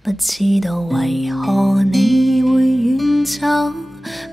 不知道为何你会远走，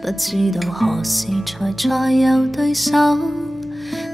不知道何时才再有对手。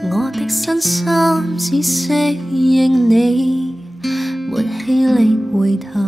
我的身心只适应你，没气力回头。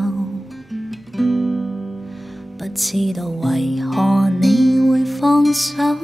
不知道为何你会放手，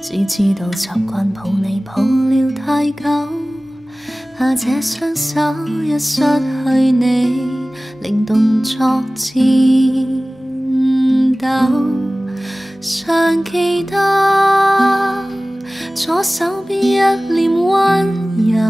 只知道习惯抱你抱了太久，怕这双手一失去你。令动作颤抖，常记得左手边一脸温柔，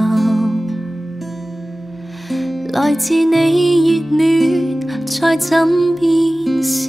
来自你热暖在枕边消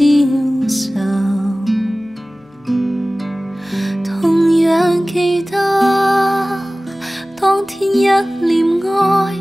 受。同样记得当天一脸哀。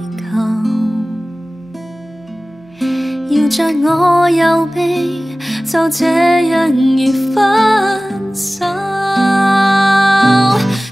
着我右臂，就这样而分手。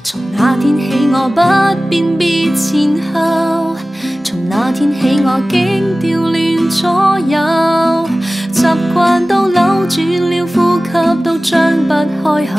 从那天起，我不辨别前后。从那天起，我竟调乱左右，习惯到扭转了，呼吸都张不开口。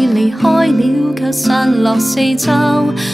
你离开了，却散落四周。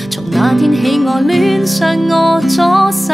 从那天起，我恋上我左手。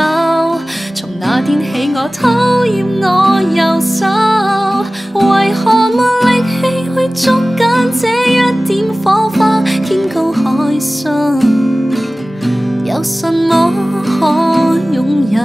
从那天起，我讨厌我右手，为何没力气去捉紧这一点火花？天高海深，有什么可拥有？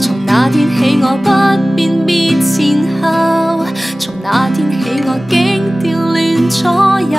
从那天起，我不辨别前后，从那天，左右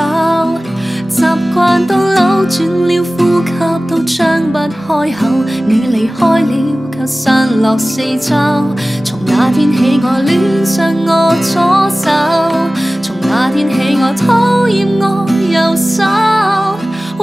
习惯都扭转了呼吸都张不开口你离开了却散落四周从那天起我恋上我左手从那天起我讨厌我右手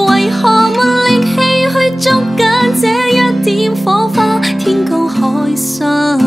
为何没力气去捉紧这一点火花天高海深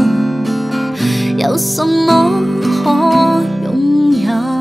有什么可拥有？